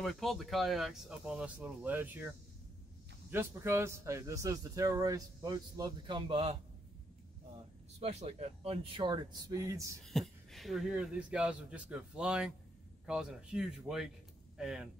So we pulled the kayaks up on this little ledge here, just because, hey, this is the tail race. Boats love to come by, uh, especially at uncharted speeds. Through here, these guys would just go flying, causing a huge wake. And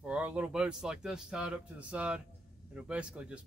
for our little boats like this tied up to the side, it'll basically just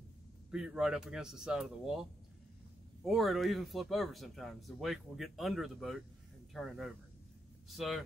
beat right up against the side of the wall. Or it'll even flip over sometimes. The wake will get under the boat and turn it over. So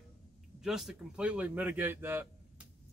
just to completely mitigate that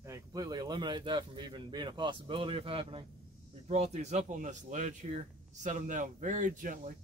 and completely eliminate that from even being a possibility of happening, we brought these up on this ledge here, set them down very gently,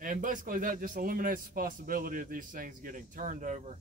and basically that just eliminates the possibility of these things getting turned over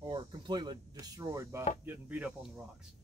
or completely destroyed by getting beat up on the rocks.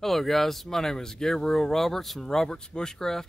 Hello guys, my name is Gabriel Roberts from Roberts Bushcraft.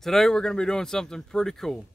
Today we're going to be doing something pretty cool.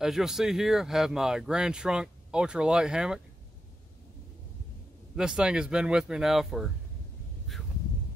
As you'll see here, I have my Grand Trunk ultralight hammock. This thing has been with me now for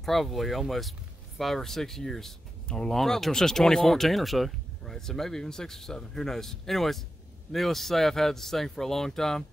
probably almost five or six years. Or longer, Probably since more 2014 longer. or so. Right, so maybe even six or seven, who knows. Anyways, needless to say, I've had this thing for a long time.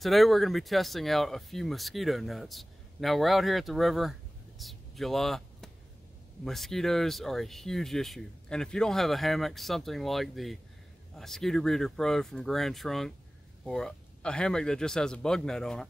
Today we're gonna be testing out a few mosquito nets. Now we're out here at the river, it's July. Mosquitoes are a huge issue. And if you don't have a hammock, something like the uh, Skeeter Beeter Pro from Grand Trunk, or a hammock that just has a bug net on it,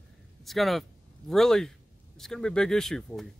it's gonna really, it's gonna be a big issue for you.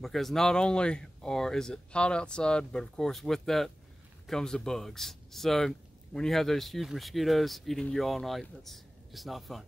Because not only are, is it hot outside, but of course with that comes the bugs. So when you have those huge mosquitoes eating you all night, that's just not fun.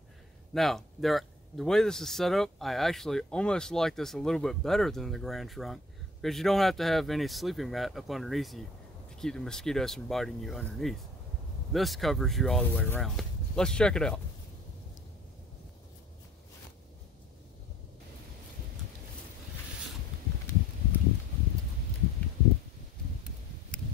Now, there, the way this is set up, I actually almost like this a little bit better than the Grand Trunk because you don't have to have any sleeping mat up underneath you to keep the mosquitoes from biting you underneath. This covers you all the way around. Let's check it out.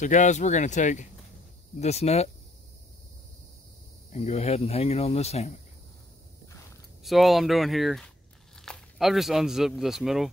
So guys, we're gonna take this nut and go ahead and hang it on this hammock. So all I'm doing here, I've just unzipped this middle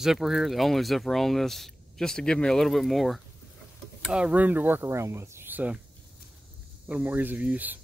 zipper here, the only zipper on this, just to give me a little bit more uh, room to work around with. So a little more ease of use.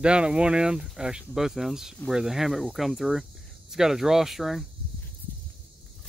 Down at one end, actually both ends, where the hammock will come through, it's got a drawstring.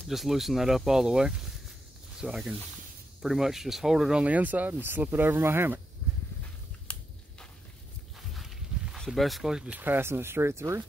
Just loosen that up all the way so I can pretty much just hold it on the inside and slip it over my hammock. So basically just passing it straight through.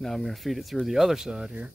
Now I'm going to feed it through the other side here.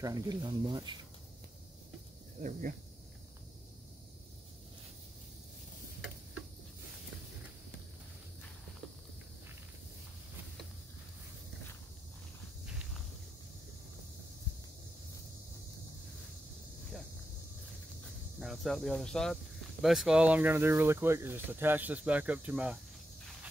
Trying to get it unbunched. There we go. It's out the other side. Basically all I'm going to do really quick is just attach this back up to my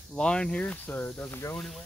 line here so it doesn't go anywhere.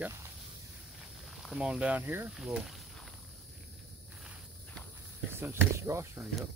Okay. Come on down here. We'll cinch this drawstring up.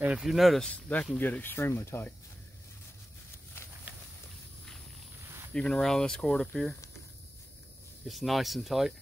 And if you notice, that can get extremely tight. Even around this cord up here, it's nice and tight.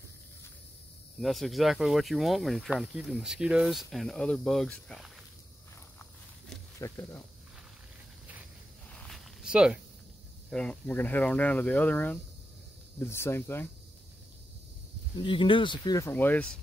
And that's exactly what you want when you're trying to keep the mosquitoes and other bugs out. Check that out. So, we're gonna head on down to the other end, do the same thing. You can do this a few different ways.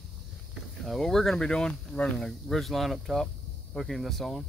Uh, what we're gonna be doing, running a ridge line up top, hooking this on.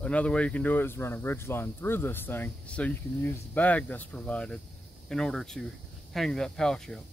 Another way you can do it is run a ridge line through this thing so you can use the bag that's provided in order to hang that pouch up.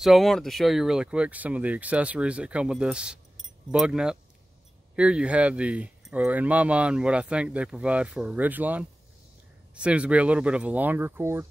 So I wanted to show you really quick some of the accessories that come with this bug net. Here you have the, or in my mind, what I think they provide for a ridge line. Seems to be a little bit of a longer cord,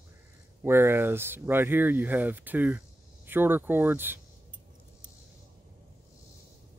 whereas right here you have two shorter cords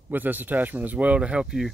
with this attachment as well to help you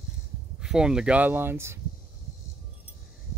form the guidelines.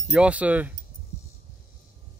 You also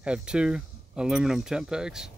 have two aluminum tent pegs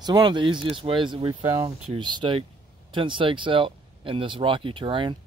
So one of the easiest ways that we found to stake tent stakes out in this rocky terrain,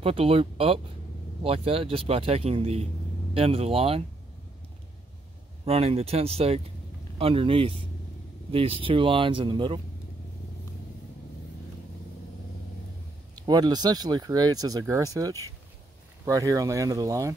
put the loop up like that just by taking the end of the line, running the tent stake underneath these two lines in the middle. What it essentially creates is a girth hitch right here on the end of the line.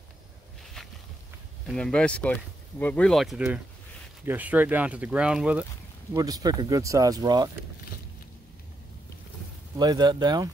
And then basically what we like to do go straight down to the ground with it. We'll just pick a good sized rock, lay that down,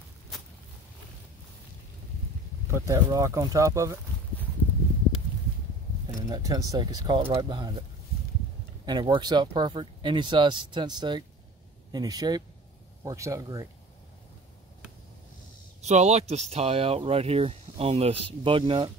put that rock on top of it, and then that tent stake is caught right behind it. And it works out perfect. Any size tent stake, any shape, works out great. So I like this tie out right here on this bug nut.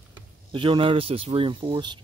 As you'll notice, it's reinforced.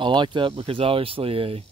I like that because obviously a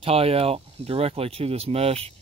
tie out directly to this mesh,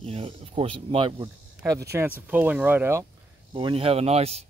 you know, of course it might would have the chance of pulling right out, but when you have a nice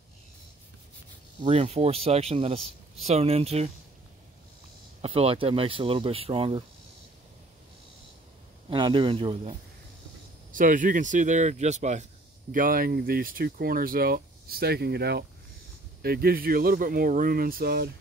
reinforced section that it's sewn into, I feel like that makes it a little bit stronger. And I do enjoy that. So as you can see there, just by guying these two corners out, staking it out, it gives you a little bit more room inside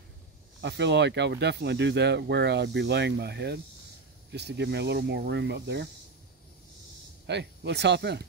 I feel like I would definitely do that where I'd be laying my head, just to give me a little more room up there. Hey, let's hop in.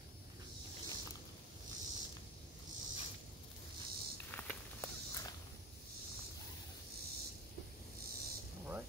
All right,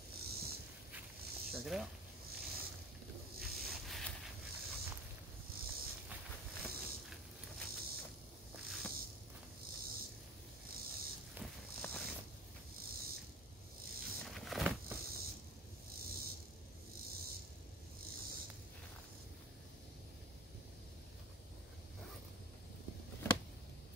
check it out.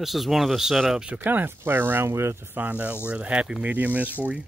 This is one of the setups you'll kind of have to play around with to find out where the happy medium is for you.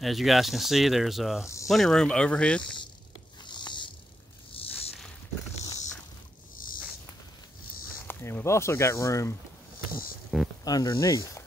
As you guys can see, there's uh, plenty of room overhead. And we've also got room underneath.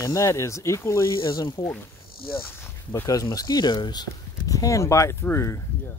And that is equally as important. Yes. Because mosquitoes can bite through Yes.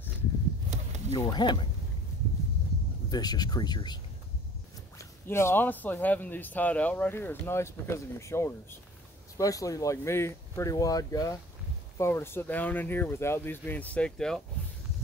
your hammock. Vicious creatures. You know, honestly, having these tied out right here is nice because of your shoulders. Especially like me, pretty wide guy. If I were to sit down in here without these being staked out,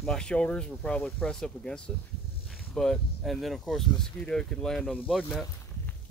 my shoulders would probably press up against it. But, and then of course a mosquito could land on the bug net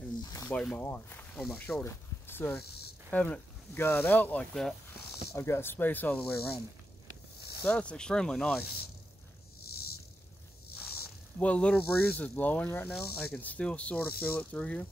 and bite my arm or my shoulder. So having it guyed out like that, I've got space all the way around me. So that's extremely nice what little breeze is blowing right now, I can still sort of feel it through here.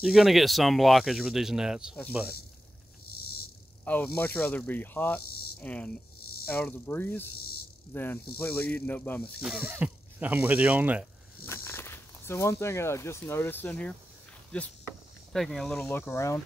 You're going to get some blockage with these nets, That's but right. I would much rather be hot and out of the breeze than completely eaten up by mosquitoes. I'm with you on that. so one thing I just noticed in here, just taking a little look around,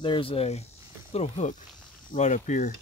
there's a little hook right up here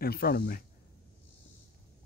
in front of me.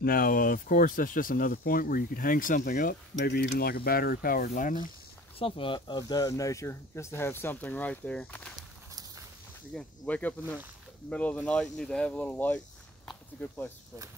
Now, uh, of course, that's just another point where you could hang something up, maybe even like a battery-powered lantern, something of that nature, just to have something right there. Again, wake up in the middle of the night, you need to have a little light. It's a good place to put it.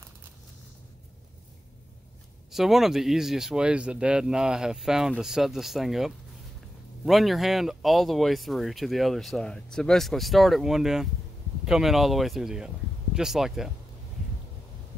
So one of the easiest ways that Dad and I have found to set this thing up run your hand all the way through to the other side. So basically start at one end, come in all the way through the other, just like that.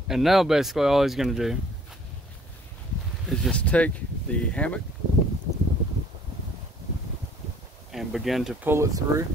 And now basically all he's gonna do is just take the hammock and begin to pull it through.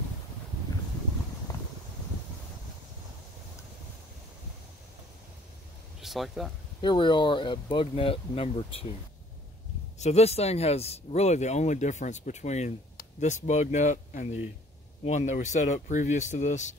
Just like that. Here we are at bug net number two. So this thing has really the only difference between this bug net and the one that we set up previous to this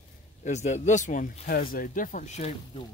is that this one has a different shaped door.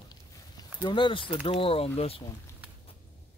You'll notice the door on this one.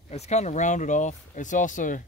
It's kind of rounded off. It's also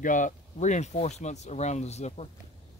got reinforcements around the zipper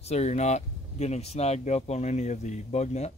so you're not getting snagged up on any of the bug net.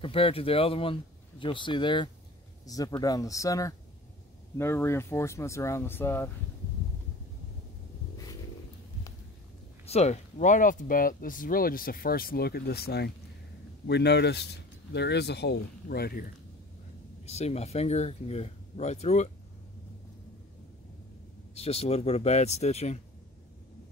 Compared to the other one, you'll see there, zipper down the center, no reinforcements around the side. So, right off the bat, this is really just a first look at this thing. We noticed there is a hole right here. See my finger can go right through it. It's just a little bit of bad stitching.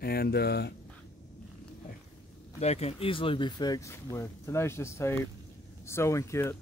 And uh, that can easily be fixed with tenacious tape, sewing kit,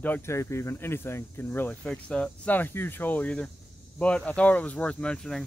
duct tape even, anything can really fix that. It's not a huge hole either, but I thought it was worth mentioning.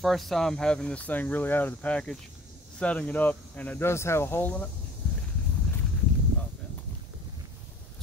First time having this thing really out of the package, setting it up, and it does have a hole in it. Oh,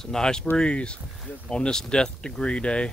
it's a nice breeze on this death degree day.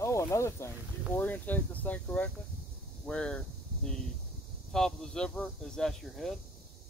Oh, another thing, if you orientate this thing correctly, where the top of the zipper is at your head,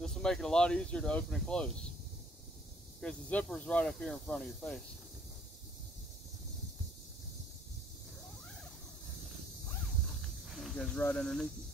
this will make it a lot easier to open and close. Because the zipper is right up here in front of your face. It goes right underneath you.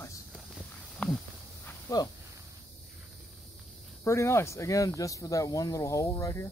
Nice. Well, pretty nice. Again, just for that one little hole right here.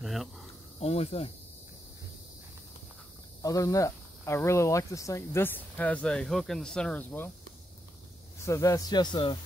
Yep. Only thing. Other than that, I really like this thing. This has a hook in the center as well. So that's just a,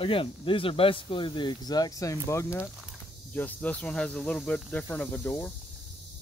again, these are basically the exact same bug net. Just this one has a little bit different of a door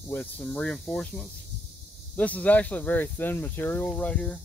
with some reinforcements. This is actually very thin material right here.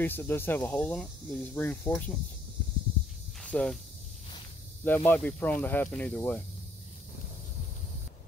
Piece that does have a hole in it, these reinforcements. So that might be prone to happen either way.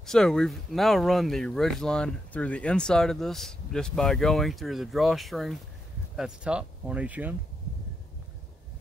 So we've now run the ridge line through the inside of this just by going through the drawstring at the top on each end.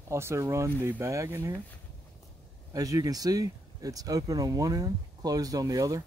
Also run the bag in here. As you can see, it's open on one end, closed on the other.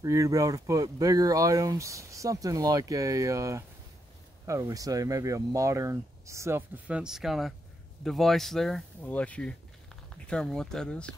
For you to be able to put bigger items, something like a, uh, how do we say, maybe a modern self-defense kind of device there. We'll let you determine what that is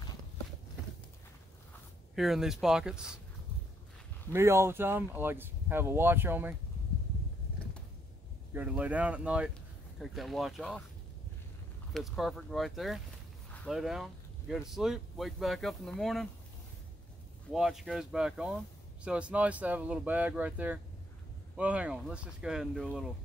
here in these pockets. Me all the time, I like to have a watch on me. Go to lay down at night, take that watch off. Fits perfect right there. Lay down, go to sleep, wake back up in the morning, watch goes back on. So it's nice to have a little bag right there. Well, hang on, let's just go ahead and do a little,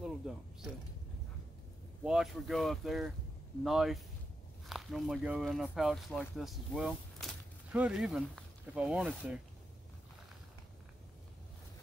little dump. So watch would go up there, knife normally go in a pouch like this as well could even, if I wanted to.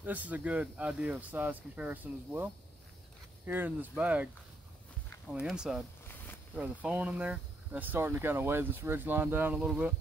This is a good idea of size comparison as well. Here in this bag, on the inside, throw the phone in there. That's starting to kind of weigh this ridge line down a little bit.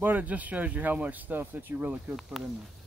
But it just shows you how much stuff that you really could put in there.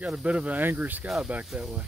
Got a bit of an angry sky back that way.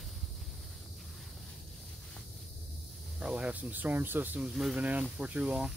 Probably have some storm systems moving in before too long.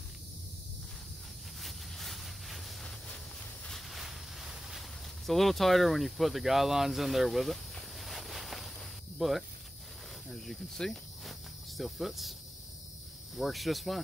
It's a little tighter when you put the guy lines in there with it. But, as you can see, still fits. Works just fine.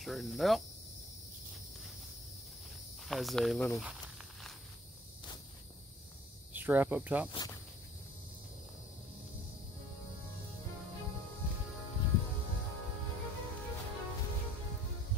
Straighten it out. Has a little strap up top.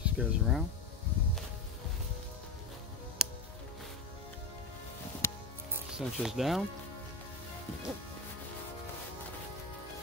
Just goes around. Cinches down.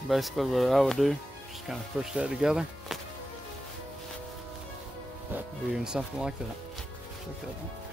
basically what I would do, just kind of push that together. Or even something like that. Check that out.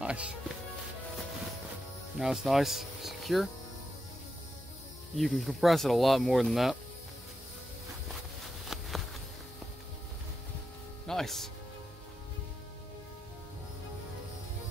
Nice. Now it's nice, secure. You can compress it a lot more than that. Nice.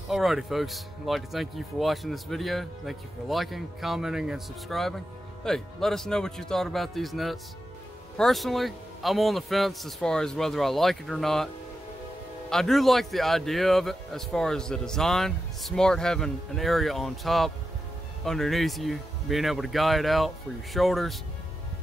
Alrighty folks, I'd like to thank you for watching this video. Thank you for liking, commenting, and subscribing. Hey, let us know what you thought about these nets. Personally, I'm on the fence as far as whether I like it or not. I do like the idea of it as far as the design. smart having an area on top, underneath you, being able to guyed out for your shoulders.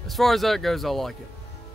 As far as that goes, I like it.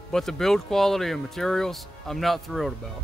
But the build quality and materials, I'm not thrilled about.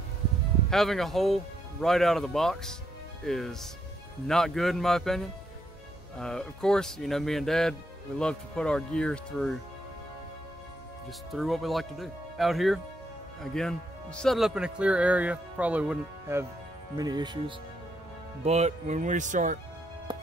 Having a hole right out of the box is not good in my opinion. Uh, of course, you know, me and dad, we love to put our gear through just through what we like to do. Out here, again, set it up in a clear area, probably wouldn't have many issues. But when we start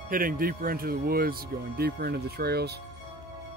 hitting deeper into the woods, going deeper into the trails,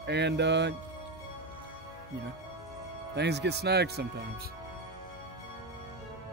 and uh, you know, things get snagged sometimes.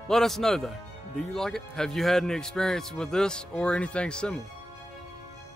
Let us know though. Do you like it? Have you had any experience with this or anything similar?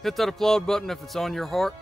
Hit that applaud button if it's on your heart.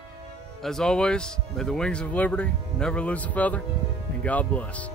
As always, may the wings of liberty never lose a feather, and God bless.